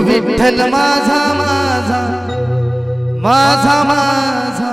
विठ्ठल माझा माझा माझा माझा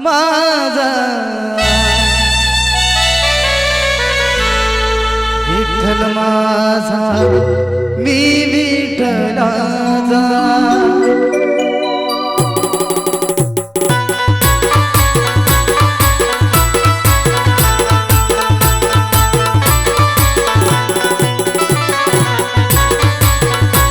माझा. विठ्ठल माझा मी विठ्ठलाचा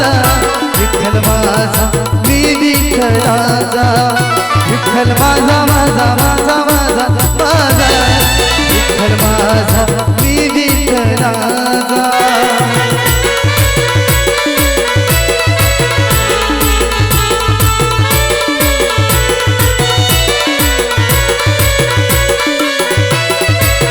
माझा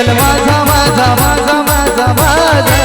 विठ्ठल माझा माझा माझा माझा माझा.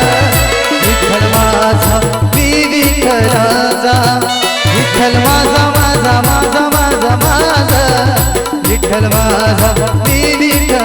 विठ्ठल माझा मी विठ्ठलाचा. विठ्ठल माझा माझा माझा माझा माझा. विठ्ठल माझा मी विठ्ठल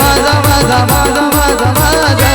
माझा माझा माझा माझा माझा.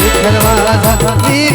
विठ्ठल माझा मी